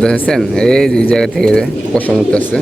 দেখেছেন? এই যে জায়গা থেকে পশম উঠতেছে।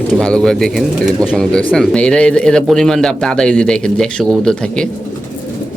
একটু ভালো করে দেখেন এই যে পশম উঠতেছেন। এরা এরা- পরিমাণটা আপনি আধা কেজি দেখেন যে একশো কবুতর থাকে।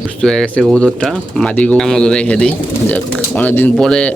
সুস্থ হয়ে গেছে কবুতরটা। মাদি কবুতর। আমাকে রেখে দিই। যাক অনেকদিন পরে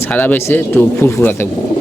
ছাড়া বেছে একটু ফুরফুরা থাকব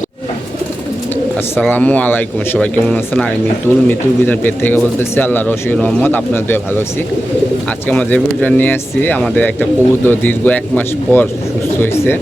আসসালামু আলাইকুম সবাই কেমন আছেন? আমি মিতুল। মিতুল বিধান পেট থেকে বলতেছি আল্লাহ রশিদ রহমত আপনাদের ভালো আছি। আজকে আমরা যে ভিডিওটা নিয়ে আসছি আমাদের একটা কবুতর দীর্ঘ এক মাস পর সুস্থ হয়েছে।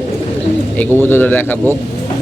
এই কবুতরটা দেখাবো।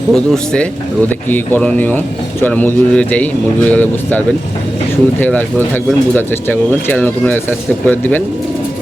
রোদ উঠছে, রোদে কী করণীয়? চলে মুরগি যাই মুরগি গেলে বুঝতে পারবেন। শুরু থেকে লাস্ট পর্যন্ত থাকবেন, বোঝার চেষ্টা করবেন। চ্যানেল নতুন সাবস্ক্রাইব করে দিবেন।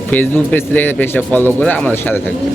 ফেসবুক পেজ থেকে পেজটা ফলো করে আমাদের সাথে থাকবেন।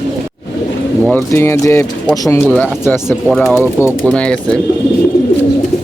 মল্টিংয়ের যে পশমগুলো আস্তে আস্তে পড়া অল্প কমে গেছে।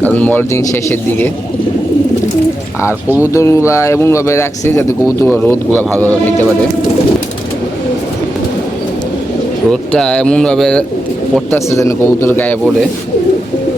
কারণ মল্টিং শেষের দিকে। আর কবুতরগুলা এমনভাবে রাখছে যাতে কবুতর রোদগুলো ভালোভাবে নিতে পারে। রোদটা এমনভাবে পড়তেছে যেন কবুতর গায়ে পড়ে।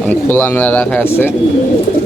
এবং খোলামেলা রাখা আছে।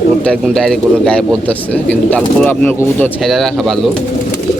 রোদটা একদম ডাইরেক্ট করে গায়ে পড়তেছে। কিন্তু তারপরেও আপনার কবুতর ছেড়ে রাখা ভালো।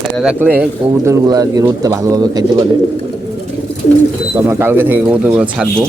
ছেড়ে রাখলে কবুতরগুলো আর কি রোদটা ভালোভাবে খাইতে পারে। তো আমরা কালকে থেকে কবুতরগুলো ছাড়বো।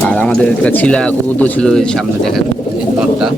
আর আমাদের একটা ছিলা কবুতর ছিল সামনে দেখেন নটটা।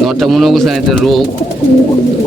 নটটা মনে করছেন একটা রোগ।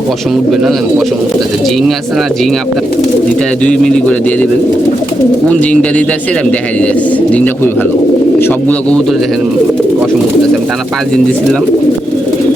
পশম উঠবে না কেন পশম উঠতেছে। জিং আছে না, জিং আপনার লিটারে দুই মিলি করে দিয়ে দিবেন। কোন জিংটা দিতে আসছে আমি দিতে আসছি। জিংটা খুবই ভালো। সবগুলো কবুতর দেখেন পশম উঠতেছে আমি টানা পাঁচ দিন দিয়েছিলাম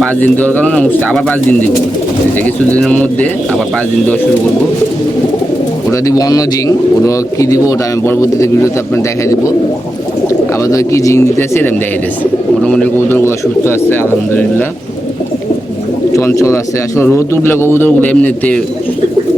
পাঁচ দিন দেওয়ার কারণে আবার পাঁচ দিন দিব। যে কিছুদিনের মধ্যে আবার পাঁচ দিন দেওয়া শুরু করব। ওটা দিব অন্য জিং ওটা কী দিব ওটা আমি পরবর্তীতে ভিডিওতে আপনার দেখাই দিব। আবার তো কী জিং দিতেছে এটা আমি দেখাই দিতেছি। মোটামুটি কবুতরগুলো সুস্থ আছে, আলহামদুলিল্লাহ। চঞ্চল আছে। আসলে রোদ উঠলে কবুতরগুলো এমনিতে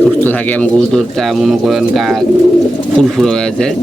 সুস্থ থাকে এবং কবুতরটা মনে করেন গা ফুরফুরে হয়ে যায়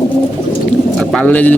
আর পারলে যদি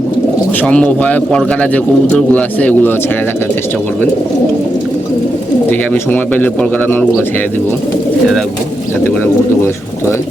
সম্ভব হয় পরকাটা যে কবুতরগুলো আছে এগুলো ছেড়ে রাখার চেষ্টা করবেন। দেখে আমি সময় পেলে পরকাটা নলগুলো ছেড়ে দিব। ছেড়ে রাখব যাতে করে কবুতরগুলো সুস্থ হয়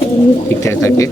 ঠিকঠাক থাকে।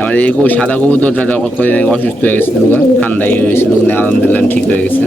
আমার এই সাদা কবুতরটা কদিন অসুস্থ হয়ে গেছিল গা, ঠান্ডা ইয়ে হয়েছিল আলহামদুলিল্লাহ ঠিক হয়ে গেছে।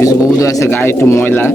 কিছু কবুতর আছে গায়ে একটু ময়লা।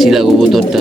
চিলা কবুতরটা।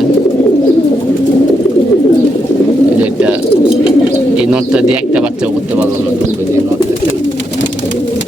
এই নটটা দিয়ে একটা বাচ্চা করতে পারলাম না, দুটো যে দেখেন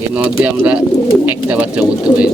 এই নট দিয়ে আমরা একটা বাচ্চা করতে পারি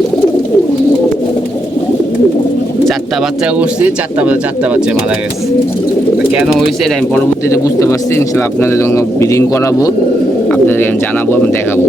চারটা বাচ্চা করছি, চারটা বাচ্চা চারটা বাচ্চা মারা গেছে। কেন হয়েছে এটা আমি পরবর্তীতে বুঝতে পারছি ইনশাল্লাহ আপনাদের যখন ব্রিডিং করাবো আপনাদের আমি জানাব, আমি দেখাবো।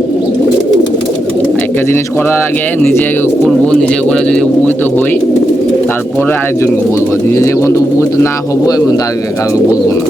একটা জিনিস করার আগে নিজে করব, নিজে করে যদি উপকৃত হই তারপরে আরেকজনকে বলব। নিজে পর্যন্ত উপকৃত না হব এবং তার কাউকে বলব না।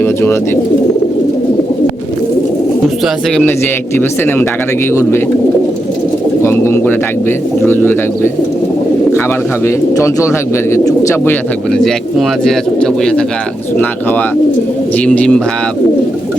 এবার সুস্থ আছে কেমনি যে অ্যাক্টিভ আছে না ডাকাটা কি করবে কম কম করে ডাকবে, জোরে জোরে ডাকবে। খাবার খাবে, চঞ্চল থাকবে আর কি, চুপচাপ বইয়া থাকবে না, যে এক মোড়া যে চুপচাপ বসে থাকা, কিছু না খাওয়া, জিম জিম ভাব,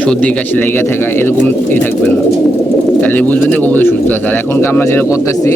সর্দি কাশি লেগে থাকা, এরকম ই থাকবে না। তাহলে বুঝবেন যে কবুতর সুস্থ আছে। আর এখনকার আমরা যেটা করতেছি,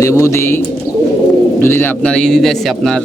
লেবু দিই, দুদিন আপনার ই দিতে আসছি, আপনার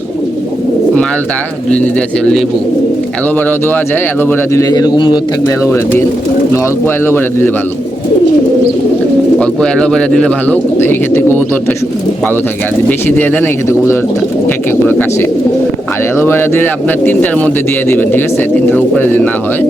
মালটা দুদিন দিতে আসছি, লেবু। অ্যালোভেরাও দেওয়া যায়, অ্যালোভেরা দিলে এরকম রোদ থাকলে অ্যালোভেরা দিন অল্প অ্যালোভেরা দিলে ভালো। অল্প অ্যালোভেরা দিলে ভালো এই ক্ষেত্রে কবুতরটা ভালো থাকে। আর বেশি দিয়ে দেন, এই ক্ষেত্রে কবুতরটা এক করে কাছে। আর অ্যালোভেরা দিলে আপনার তিনটার মধ্যে দিয়ে দিবেন, ঠিক আছে? তিনটার উপরে যদি না হয়,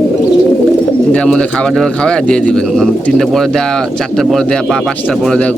তিনটার মধ্যে খাবার দাবার খাওয়া আর দিয়ে দিবেন। কারণ তিনটা পরে দেওয়া, চারটার পরে দেওয়া, পা পাঁচটার পরে দেওয়া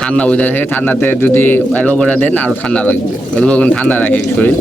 ঠান্ডা ওয়েদার থাকে, ঠান্ডাতে যদি অ্যালোভেরা দেন আরও ঠান্ডা লাগবে। অ্যালোভেরা ঠান্ডা রাখে শরীর।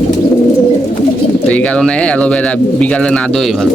তো এই কারণে অ্যালোভেরা বিকালে না দেওয়াই ভালো।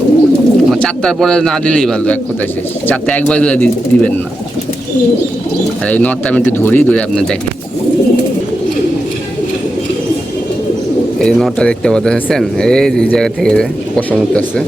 মানে চারটার পরে না দিলেই ভালো, এক কথায় শেষ। চারটা একবার দিলে দিবেন না। আর এই নটটা আমি একটু ধরি, ধরে আপনি দেখেন। এই নটটা দেখতে পাচ্ছেন? এই যে জায়গা থেকে পশম উঠতেছে।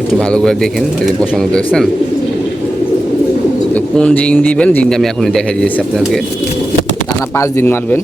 একটু ভালো করে দেখেন, এই পশম উঠতেছেন তো কোন জিং দিবেন? জিংটা আমি এখনই দেখাই দিয়েছি আপনাকে। টানা পাঁচ দিন মারবেন।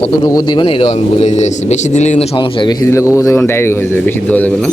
কতটুকু দিবেন, এটাও আমি বলে দিয়েছি। বেশি দিলে কিন্তু সমস্যা, বেশি দিলে কবুতর এখন ডাইরেক্ট হয়ে যাবে, বেশি দেওয়া যাবে না।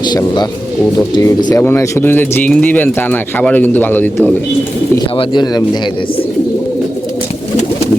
মাসাল্লাহ কবুতর ঠিক হয়েছে এমন নয় শুধু যে জিং দিবেন তা না, খাবারও কিন্তু ভালো দিতে হবে। কী খাবার দিবেন আমি দেখাই দিয়েছি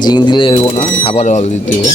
জিং দিলে হইব না, খাবারও ভালো দিতে হবে।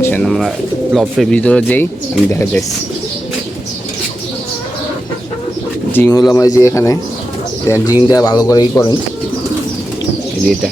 আসেন, আমরা লফটের ভিতরে যাই, আমি দেখা যাচ্ছি জিং হলো আমার যে এখানে। জিংটা ভালো করেই করেন। এই এটা।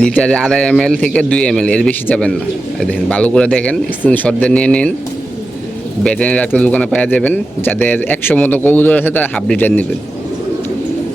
লিটারে আড়াই এম থেকে দুই এম এর বেশি যাবেন না। দেখেন, ভালো করে দেখেন স্ক্রিনশট দিয়ে নিয়ে নিন। ব্যাটারি একটা দোকানে পাওয়া যাবেন, যাদের একশো মতো কবুতর আছে তারা হাফ লিটার নেবেন।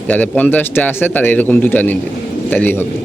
যাদের পঞ্চাশটা আছে তারা এরকম দুটা নেবেন, তাইলেই হবে।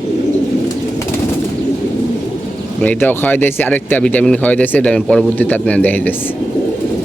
মানে এটাও খাওয়াই দিয়েছি আরেকটা ভিটামিন খাওয়াই দিয়েছি এটা আমি পরবর্তীতে আপনার দেখাই দিয়েছি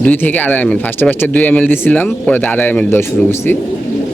দুই থেকে আড়াই এম এল, ফার্স্টে ফার্স্টে দুই এম এল দিয়েছিলাম পরে আড়াই এম এল দেওয়া শুরু করছি।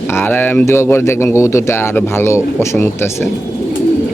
আর আড়াই এম দেওয়ার পরে দেখবেন কবুতরটা আরও ভালো পশম উঠতেছে।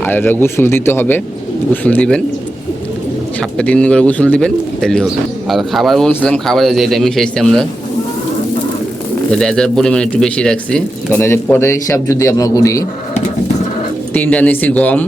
আর এটা গোসল দিতে হবে, গোসল দিবেন। সাতটা তিন দিন করে গোসল দিবেন, তাইলেই হবে। আর খাবার বলছিলাম, খাবারে যেটা মিশাইছি আমরা। রেজার পরিমাণ একটু বেশি রাখছি। কারণ এই যে পরের হিসাব যদি আমরা করি, তিনটা নিছি গম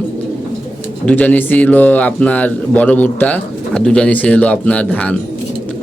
দুটা নিচে হলো আপনার বড় ভুট্টা, আর দুটা নিচে হলো আপনার ধান।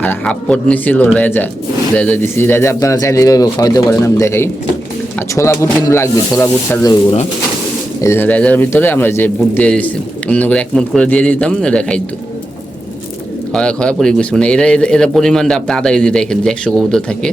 আর হাফ পট নিচে হলো রেজা। রেজা দিছি। রেজা আপনারা চাইলে এইভাবে খাওয়াইতে পারেন, আমি দেখাই। আর ছোলা বুট কিন্তু লাগবে, ছোলা বুট ছাড়তে হবে না এই রেজার ভিতরে আমরা যে বুট দিয়ে দিচ্ছি অন্য করে এক মুট করে দিয়ে দিতাম, এটা খাইতো। খাওয়া খাওয়া পরিবেশ মানে এরা এরা- পরিমাণটা আপনি আধা কেজি রাখেন যে একশো কবুতর থাকে।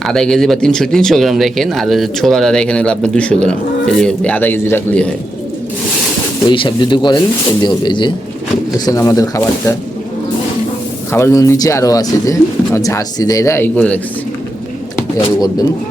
আধা কেজি বা তিনশো তিনশো গ্রাম রাখেন আর ছোলাটা রাখেন হলো আপনি দুশো গ্রাম। তাহলে হবে। আধা কেজি রাখলেই হয়। ওই হিসাব যদি করেন, তাহলে হবে যে। দেখছেন আমাদের খাবারটা। খাবারগুলো নিচে আরও আছে যে ঝাড়ছি দেয়রা এই করে রাখছি। এভাবে করবেন।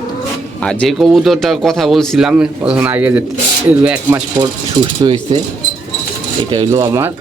আর যে কবুতরটার কথা বলছিলাম তখন আগে যে এক মাস পর সুস্থ হয়েছে, এটা হলো আমার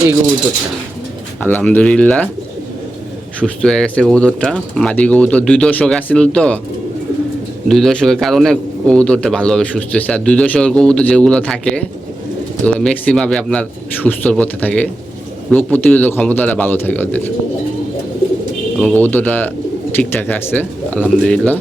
এই কবুতরটা। আলহামদুলিল্লাহ। সুস্থ হয়ে গেছে কবুতরটা। মাদি কবুতর দুই দশক আসছিল তো। দুই দশকের কারণে কবুতরটা ভালোভাবে সুস্থ হয়েছে। আর দুই দশকের কবুতর যেগুলো থাকে, এগুলো ম্যাক্সিমামে আপনার সুস্থর পথে থাকে। রোগ প্রতিরোধক ক্ষমতাটা ভালো থাকে ওদের। এবং কবুতরটা ঠিকঠাক আছে, আলহামদুলিল্লাহ।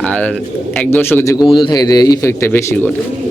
আর এক দশকের যে কবুতর থাকে যে ইফেক্টটা বেশি করে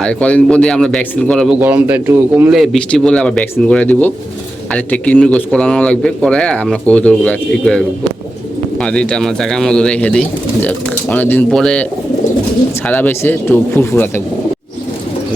আর কদিন পর আমরা ভ্যাকসিন করাবো, গরমটা একটু কমলে বৃষ্টি পড়লে আবার ভ্যাকসিন করে দিব। আরেকটা কৃমি কোষ করানো লাগবে, করায় আমরা কবুতরগুলো ই করে রাখব। মাদিটা আমরা জায়গার মতো রেখে দিই। যাক, অনেকদিন পরে ছাড়া পেয়েছে, একটু ফুরফুরা থাকব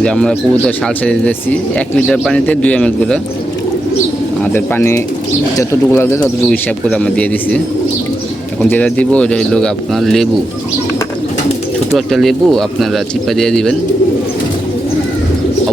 যে আমরা কবুতর শাল ছেড়ে দিতেছি, এক লিটার পানিতে দুই এম করে। আমাদের পানি যতটুকু লাগবে ততটুকু হিসাব করে আমরা দিয়ে দিছি। এখন যেটা দিব ওইটা হলো আপনার লেবু। ছোটো একটা লেবু আপনারা চিপা দিয়ে দিবেন।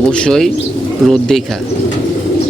অবশ্যই রোদ দেখা।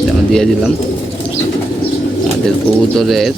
যেমন দিয়ে দিলাম। আমাদের কবুতরের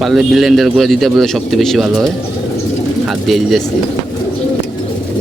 পারলে ব্লেন্ডার করে দিতে পারলে সবচেয়ে বেশি ভালো হয়। হাত দিয়ে দিতেছি।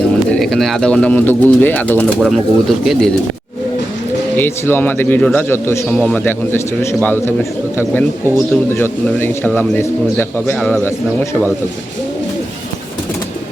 আমাদের এখানে আধা ঘণ্টার মতো গুলবে, আধা ঘণ্টা পর আমরা কবুতরকে দিয়ে দেবো। এই ছিল আমাদের ভিডিওটা। যত সম্ভব আমরা দেখানোর চেষ্টা করি সে ভালো থাকবেন, সুস্থ থাকবেন। কবুতর যত্ন নেবেন। ইনশাল্লাহ নেক্সট দেখা হবে। আল্লাহ ব্যস্ত সে ভালো থাকবেন।